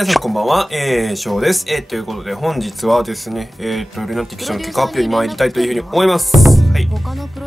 皆さんこんばんは、えー、翔です。えー、ということで本日はですね、えーと、ルナティックションの結果発表に参りたいというふうに思います。はい。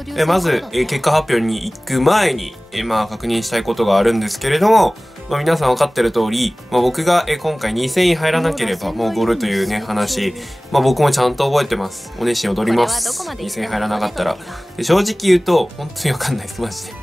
えー、まず、えー、結果発表に行く前に、えー、まあ確認したいことがあるんですけれども、まあ、皆さん分かってる通り、まあ、僕が、えー、今回2000円入らなければもうゴルというね話、まあ、僕もちゃんと覚えてます。お熱心踊ります。2000円入らなかったら。で正直言うと、本当に分かんないです、マジで。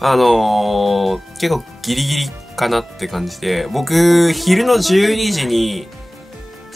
あのー、結構ギリギリかなって感じで僕昼の12時に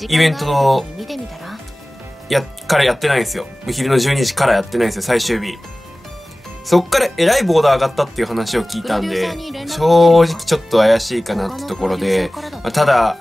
イベントやからやってないんですよ。昼の12時からやってないんですよ最終日。そっからえらいボーダー上がったっていう話を聞いたんで正直ちょっと怪しいかなってところで、まあ、ただ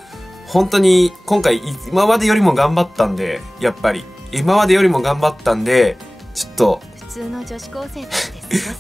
本当に今回今までよりも頑張ったんでやっぱり。今までよりも頑張ったんでちょっと普通の女子高生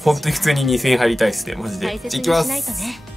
本当に普通に2000円入りたいっすねマジで。いきます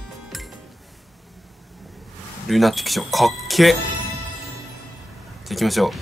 ルナティクションかっけじゃあ行きましょ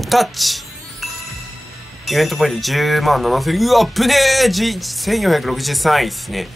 う。タッチ。イベントポイント10万7000うわアップねー1463位ですね。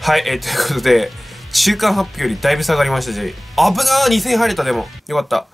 はいえー、ということで中間発表よりだいぶ下がりましたし危なー。2000入れたでも。よかった。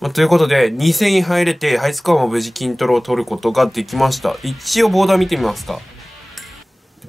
まあ、ということで、2000入れて、ハイスコアも無事筋トレを取ることができました。一応ボーダー見てみますか。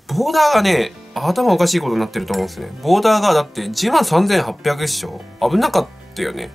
ボーダーがね、頭おかしいことになってると思うんですね。ボーダーがだって1万3800でしょ？危なかったよね。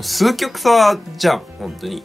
数曲差じゃん、本当に。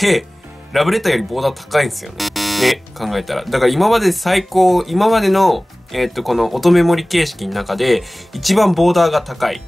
で、ラブレターよりボーダー高いんですよね。ね、考えたら。だから今まで最高、今までの、えー、っと、この音メモリ形式の中で、一番ボーダーが高い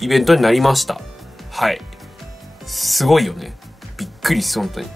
イベントになりました。はい。すごいよね。びっくりす、本当に。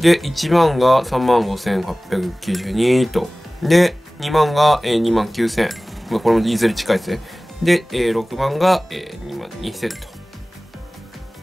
で、1万が3万5892と。で、2万が、えー、2万9000。まあ、これもいずれ近いですね。で、えー、6万が、えー、2万2000と。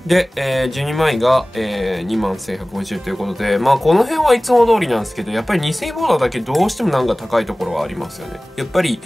で、えー、12枚が、えー、2万1150ということで、まあこの辺はいつも通りなんですけど、やっぱり2000ボーダーだけどうしてもなんか高いところはありますよね。やっぱり、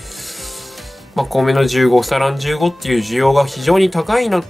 まあ、米の15、サラン15っていう需要が非常に高いの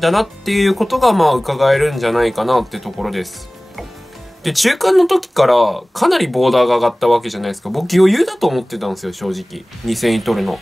だなっていうことが、まあ伺えるんじゃないかなってところです。で、中間の時からかなりボーダーが上がったわけじゃないですか。僕余裕だと思ってたんですよ、正直。2000円取るの。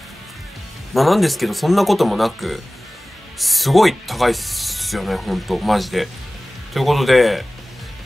まあなんですけど、そんなこともなく、すごい高いっすよね、ほんと。マジで。ということで、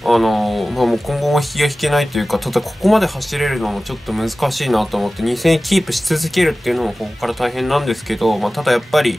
あのー、まあもう今後も引きが引けないというか、ただここまで走れるのもちょっと難しいなと思って、2000円キープし続けるっていうのもここから大変なんですけど、まあただやっぱり、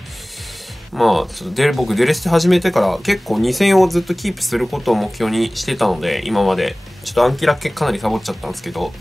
まあ、ちょっと僕、デレステ始めてから結構2000をずっとキープすることを目標にしてたので、今まで。ちょっと暗記ラッケかなりサボっちゃったんですけど、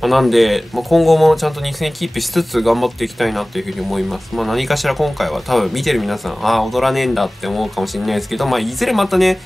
まあ、なんで、まあ、今後もちゃんと2000キープしつつ頑張っていきたいなというふうに思います。まあ、何かしら今回は多分見てる皆さん、ああ、踊らねえんだって思うかもしれないですけど、まあ、いずれまたね、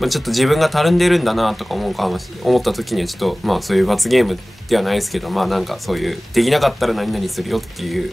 まあ、ちょっと自分がたるんでるんだなとか思うかもし思った時にはちょっとまあそういう罰ゲームではないですけどまあなんかそういうできなかったら何々するよっていう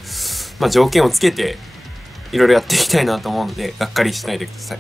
まあ条件をつけていろいろやっていきたいなと思うので、がっかりしないでください。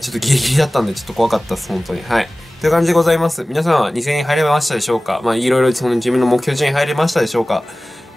ちょっとギリギリだったんで、ちょっと怖かったです、本当に。はい。という感じでございます。皆さんは2000円入れましたでしょうか？まあ、いろいろその自分の目標順に入れましたでしょうか？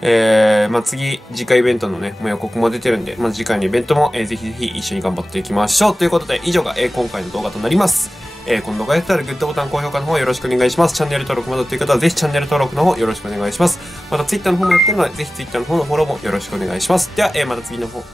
えー、まあ、次、次回イベントのね、もう予告も出てるんで、まあ、次回のイベントも、えー、ぜひぜひ一緒に頑張っていきましょう。ということで、以上が、えー、今回の動画となります。えー、この動画やったらグッドボタン、高評価の方よろしくお願いします。チャンネル登録まだという方はぜひチャンネル登録の方よろしくお願いします。また Twitter の方もやってるので、ぜひ Twitter の方のフォローもよろしくお願いします。では、えー、また次の方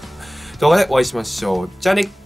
動画でお会いしましょう。じゃあね